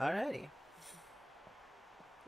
Alrighty.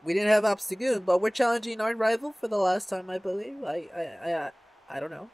We didn't have Obstagoon, but we're challenging our rival for the last time, I believe. I, I, I, I don't know.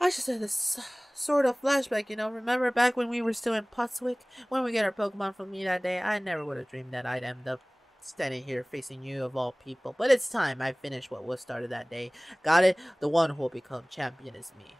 I just had this sort of flashback, you know. Remember back when we were still in Postwick? When we got our Pokemon from me that day? I never would have dreamed that I'd end up standing here facing you of all people. But it's time I finished what was started that day. Got it? The one who will become champion is me.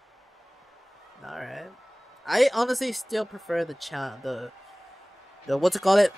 Alright. I honestly still prefer the cha the the what's it called it?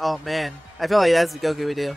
Oh man, I feel like that's the Goku we do.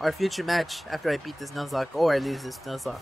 Our future match after I beat this Nuzlocke or I lose this Nuzlocke.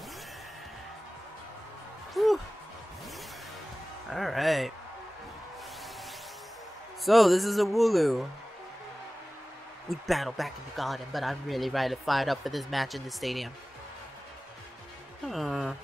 Whew. Alright. So, this is a Wooloo. We battle back in the garden, but I'm really ready to fired up for this match in the stadium. Huh.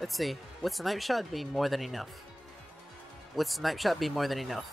Let's see. Would Snipe Shot be more than enough? Would Snipe Shot be more than enough?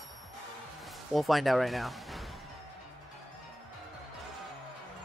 We'll find out right now.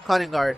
Cotton Guard.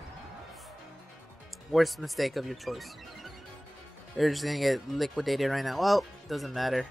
Worst mistake of your choice. You're just gonna get liquidated right now. Well, doesn't matter.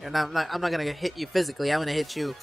You're not, I'm not, I'm not gonna hit you physically. I'm gonna hit you.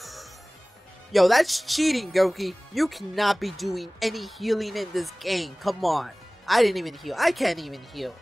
Yo, that's cheating, Goki. You cannot be doing any healing in this game. Come on. I didn't even heal. I can't even heal.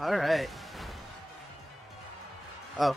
Alright. Oh.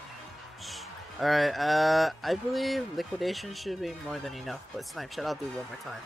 Alright, uh, I believe liquidation should be more than enough, but snipe shot, I'll do one more time.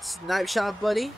Snipe shot, buddy.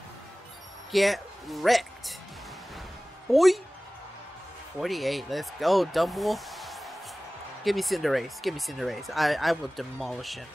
Get wrecked. Boy! 48, let's go, Dumble. Give me Cinderace, give me Cinderace. I, I will demolish him.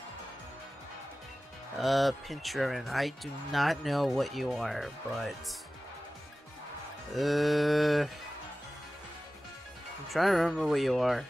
Uh, Pincurchin, I do not know what you are, but... Uh... I'm trying to remember what you are.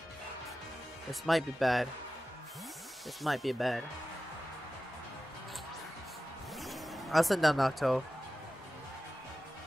This might be bad. This might be bad. I'll send down Nocto.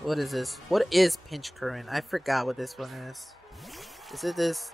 What is this? What is Pincurchin? I forgot what this one is. Is it this?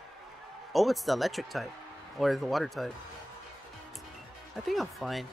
Oh, it's the electric type. Or the water type. I think I'm fine.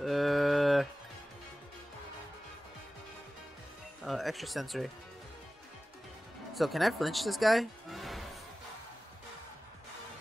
Uh, uh, extra sensory. So can I flinch this guy?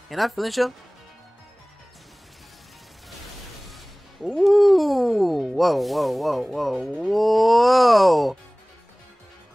Can I flinch him? Ooh! Whoa, whoa, whoa, whoa, whoa!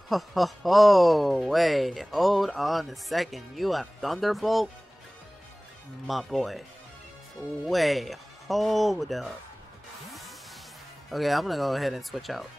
Ho, ho, ho! Wait, hold on a second. You have Thunderbolt? My boy. Wait, hold up. Okay, I'm gonna go ahead and switch out.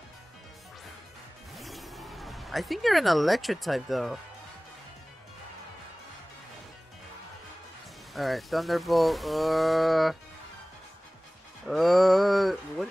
I think you're an electric type though. Alright, Thunderbolt, uh... Uh... What?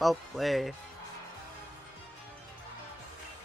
I'll play.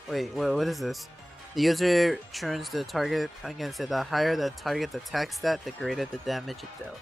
Wait, wait, what is this? The user turns the target against it. The higher the target attack stat, the greater the damage it dealt.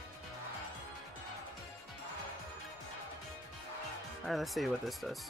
Alright, let's see what this does.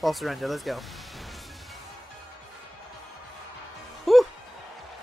False surrender, let's go. Whew!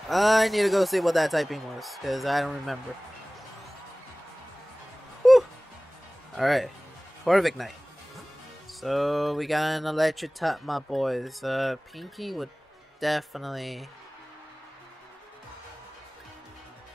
I need to go see what that typing was, because I don't remember. Whew! Alright. Corviknight. So, we got an electric top, my boys. Uh, Pinky would definitely...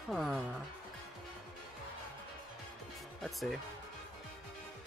Huh. Let's see.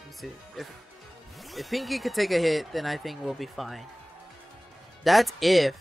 Let's see. If if Pinky could take a hit, then I think we'll be fine. That's if.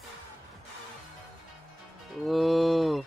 Ooh.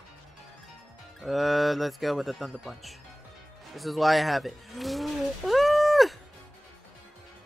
Uh, let's go with the Thunder Punch. This is why I have it. ah!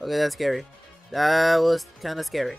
Okay, that's scary. That was kind of scary.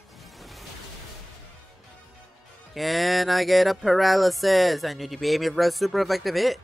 Can I get a paralysis? I need to be aiming for a super effective hit.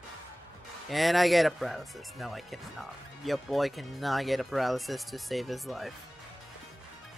Can I get a paralysis? No, I cannot. Your boy cannot get a paralysis to save his life.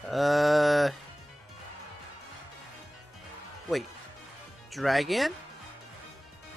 Uh... Wait. Dragon?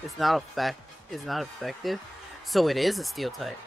It's not effect is not effective? So it is a steel type.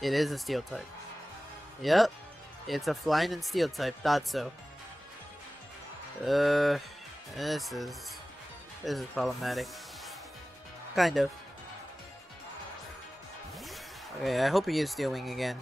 It is a steel type. Yep. It's a flying and steel type. Thought so. Uh, this is this is problematic. Kind of. Okay, I hope he is Steel Wing again.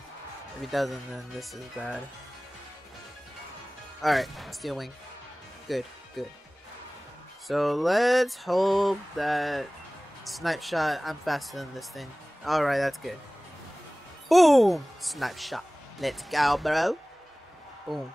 If he doesn't, then this is bad. Alright, Steel Wing. Good, good. So let's hope that Snipe Shot, I'm faster than this thing. Alright, that's good. Boom! Snipe Shot. Let's go, bro. Boom.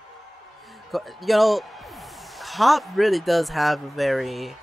You know, Hop really does have a very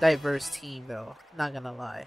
diverse team, though. Not gonna lie.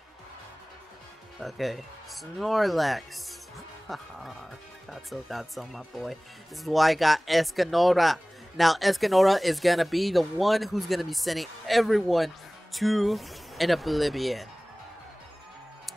Okay, Snorlax. Haha, that's so, that's so, my boy. This is why I got Escanora. Now, Escanora is gonna be the one who's gonna be sending everyone to an Oblivion.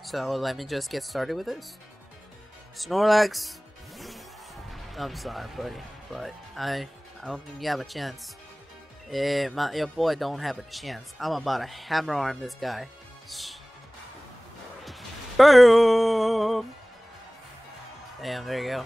So, let me just get started with this. Snorlax. I'm sorry, buddy, but I I don't think you have a chance. Eh, my, your boy don't have a chance. I'm about to hammer arm this guy. Boom! Damn, there you go.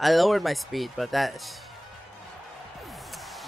I lowered my speed, but that's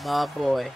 my boy.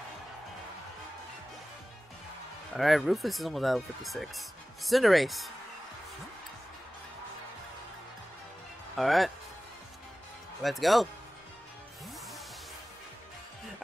Alright, Rufus is almost at level 56. Cinderace. Alright. Let's go.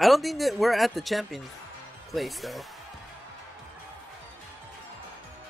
I don't think that we're at the champion place though.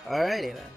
Alrighty then.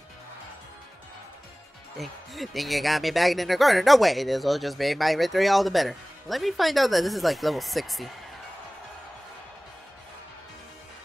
Think, think you got me bagged in the corner? No way! This will just make my victory all the better. Let me find out that this is like level 60.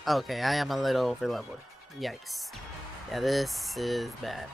Okay, I am a little over leveled. Yikes. Yeah, this is bad.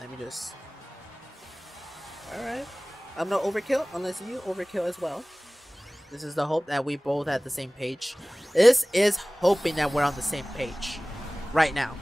Let me just... Alright. I'm not overkill unless you overkill as well. This is the hope that we both at the same page. This is hoping that we're on the same page. Right now.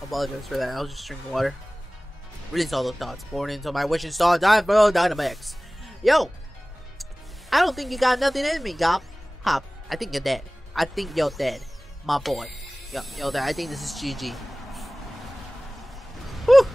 I apologize for that. I was just drinking water. Release all the thoughts born into my wishing star. Time for Dynamax. Yo! I don't think you got nothing in me, Gop. Hop. I think you're dead. I think you're dead. My boy. Yo, yo, there. I think this is GG. Whew!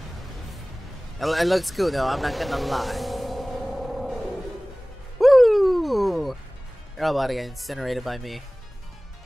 It, looks cool though, I'm not gonna lie. Woo! You're about to get incinerated by me.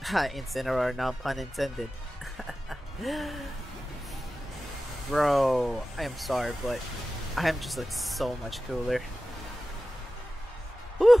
Incineroar, no pun intended. Bro, I am sorry, but I am just like so much cooler. Woo!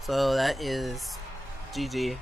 So that is GG.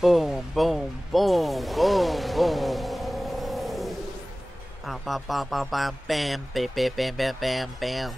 Boom, boom, boom, boom, boom. Bam, bam, bam, bam, bam, bam, bam, bam, bam, bam, bam.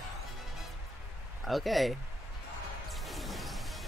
Okay.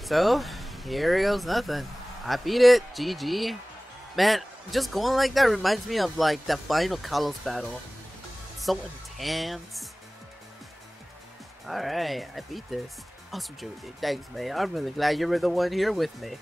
So, here goes nothing. I beat it. GG. Man, just going like that reminds me of like the final Kalos battle. So intense. Alright, I beat this. Awesome, Joey. Thanks, man. I'm really glad you were the one here with me.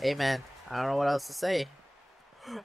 Hey man, I don't know what else to say.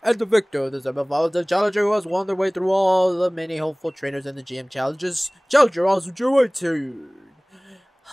And the victor this time follows the challenger who has won their way through all the many hopeful trainers and the GM challenges. Challenger also drew a.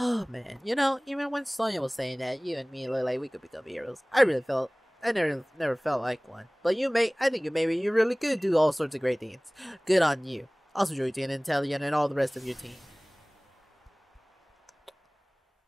Oh man, you know, even when Sonia was saying that you and me look like we could become heroes, I really felt I never never felt like one. But you may I think you maybe you really could do all sorts of great things. Good on you. Also Joey and Inteleon and all the rest of your team.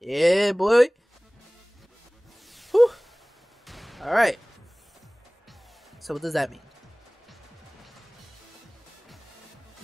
Yeah boy. Alright. So what does that mean?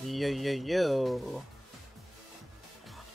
Yo, yo, yo.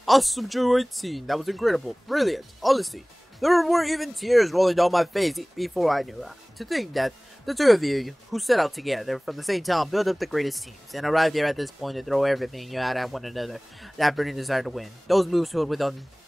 Awesome Joe 18. That was incredible. Brilliant. Honestly. There were even tears rolling down my face before I knew that. To think that the two of you, who set out together from the same town, built up the greatest teams, and arrived here at this point to throw everything you had at one another, that burning desire to win. Those moves filled with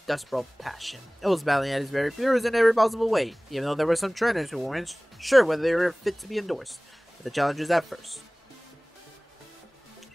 desperate passion. It was battling at his very purest in every possible way, even though there were some trainers who weren't sure whether they were fit to be endorsed. But the challengers at first.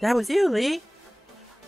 That was you, Lee.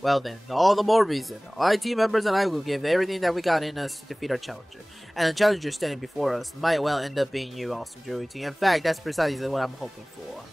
Well then, all the more reason. Our team members and I will give everything that we got in us to defeat our challenger. And the challenger standing before us might well end up being you, Jury Team. In fact, that's precisely what I'm hoping for.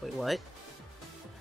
Wait, what?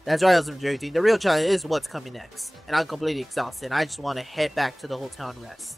That's right, Awesome Jury Team. The real challenge is what's coming next. And I'm completely exhausted. I just want to head back to the hotel and rest.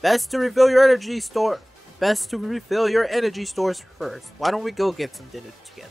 Best to refill your energy store. Best to refill your energy stores first. Why don't we go get some dinner together?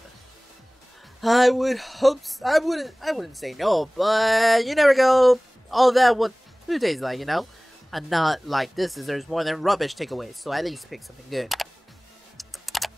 I would hope. So. I wouldn't. I wouldn't say no, but you never go. All that what food tastes like, you know. And not like this is there's more than rubbish takeaways. So at least pick something good.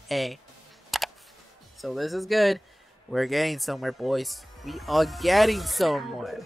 A. So this is good. We're getting somewhere, boys. We are getting somewhere.